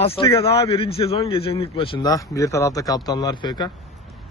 Asliga daha birinci sezon gecenin ilk başında. Bir tarafta kaptanlar FK.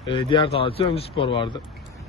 Ee, diğer tarafta Öncü Spor vardı.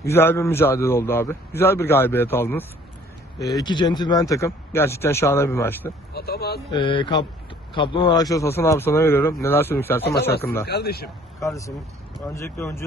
Güzel bir mücadele oldu abi. Güzel bir galibiyet aldınız. Ee, iki centilmen takım. Gerçekten şahane bir maçtı. Atamaz. Ee, kap, kaptan olarak söz Hasan abi sana veriyorum. Neler söylemek istersin maç hakkında? Kardeşim. Kardeşim, öncelikle önce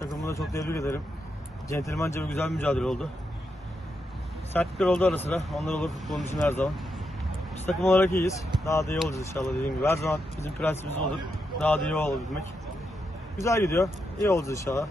takımımı da çok tebrik ederim. Centilmence ve güzel bir mücadele oldu. Sertlikler oldu ara sıra. Onlar olur futbolun için her zaman. Biz takım olarak iyiyiz. Daha da iyi olacağız inşallah dediğim gibi. Her zaman bizim prensibimiz olur. Daha da iyi olabilmek. Güzel gidiyor. İyi olacağız inşallah.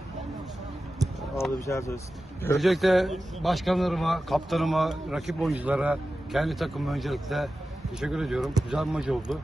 Abi bir şeyler söylesin. Öncelikle başkanlarıma, kaptanıma, rakip oyunculara, kendi takımıma öncelikle teşekkür ediyorum. Güzel bir maç oldu.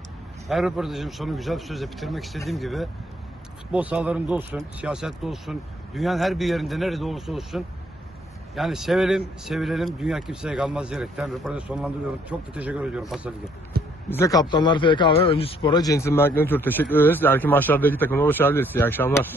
Her röportajım sonu güzel bir sözle bitirmek istediğim gibi futbol sahalarında olsun, siyasette olsun, dünyanın her bir yerinde nerede olursa olsun yani sevelim, sevilelim, dünya kimseye kalmaz diyerekten röportajı sonlandırıyorum. Çok da teşekkür ediyorum Pasifik. Bize kaptanlar FK ve Öncü Spor'a centilmenliklerine tür teşekkür ederiz. İleriki maçlardaki takımına hoş geldiniz. İyi akşamlar.